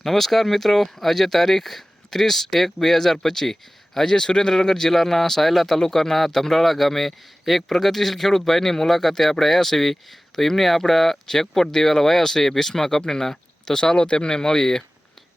નમસ્કાર મિત્રો આજે તારીખ ત્રીસ એક બે હજાર પચીસ. આજે સુરેન્દ્રનગર જિલ્લાના સાયલા તાલુકાના ધમરાળા ગામે એક પ્રગતિશીલ ખેડૂત ભાઈની મુલાકાતે આપણે આવ્યા છીએ. તો એમને આપણા જેકપોટ દિવેલા વાયા છે ભીષ્મા કંપનીના. તો ચાલો તેમને મળીએ.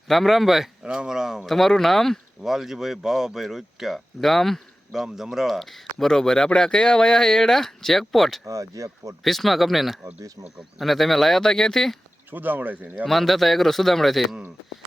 રામ રામ ભાઈ. રામ રામ. તમારું નામ? વાલજીભાઈ ભાવાભાઈ રોક્યા ગામ? ગામ ધમરાળા. બરોબર. આપણે આ કયા વાયા છે એડા? જેકપોટ? હા જેકપોટ. ભીષ્મા કંપનીના. ભીષ્મા કંપની અને તમે લાયા હતા ક્યાંથી? સુદામડા છે ને એમ. માનધાતા એગ્રો સુદામડાથી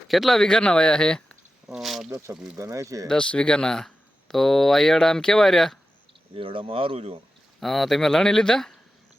કેટલા વીઘાના વાયા છે? અ, દસક વીઘા છે. દસ વીઘાના. તો આ એડા આમ કેવા રહ્યા? એવડામાં સારું જો. હા તમે લણી લીધા?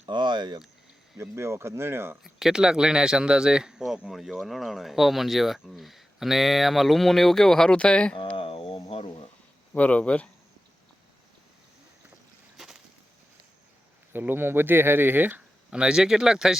હા એક બે વખત લણ્યા. કેટલાક લણ્યા છે અંદાજે? પોક મણ જેવા નણાણા સો મણ જેવા. અને આમાં લૂમું ને એવું કેવું સારું થાય? હા ઓમ સારું બરોબર. તો લૂમું બધી હારી છે. અને હજી કેટલાક થાય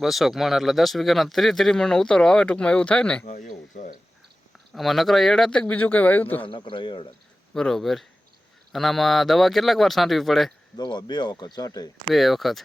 બસો મણ એટલે દસ વીઘાના ત્રીસ ત્રીસ મણનો ઉતારો આવે ટૂંકમાં એવું થાય ને? એવું થાય. આમાં નકરા એડા તક બીજું કંઈ વાયું હતું નકરા એડા બરોબર. અને આમાં દવા કેટલાક વાર છાંટવી પડે? દવા બે વખત છાંટે. બે વખત.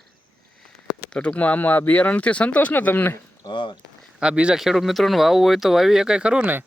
તો ટૂંકમાં આમાં બિયારણથી સંતોષ ને તમને? હા. આ બીજા ખેડૂત મિત્રોને વાવવું હોય તો વાવી એકાય ખરું ને?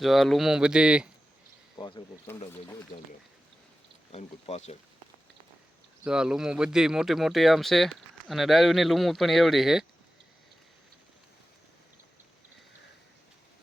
જો આ લૂમું બધી પાછળ પાછળ. જો આ લૂમો બધી મોટી મોટી આમ છે. અને ડાળીની લૂમો પણ એવડી છે.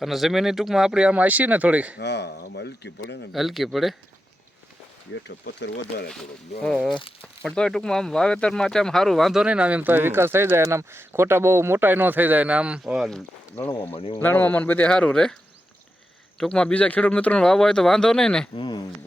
અને જમીનની ટૂંકમાં આપણી આમ આશી ને થોડીક? હલકી પડે ને. હલકી પડે. પથ્થર વધારે થોડોક પણ તોય ટૂંકમાં આમ વાવેતર આમ સારું વાંધો નહીં ને આમ તો વિકાસ થઈ જાય ને આમ ખોટા બહુ મોટા ન થઈ જાય ને આમ. લણવામાં બધી સારું રહે ટૂંકમાં બીજા ખેડૂત મિત્રોને વાવવા હોય તો વાંધો નહીં ને.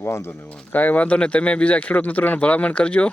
વાંધો નહીં. કાંઈ વાંધો નહીં તમે બીજા ખેડૂત મિત્રોને ભલામણ કરજો.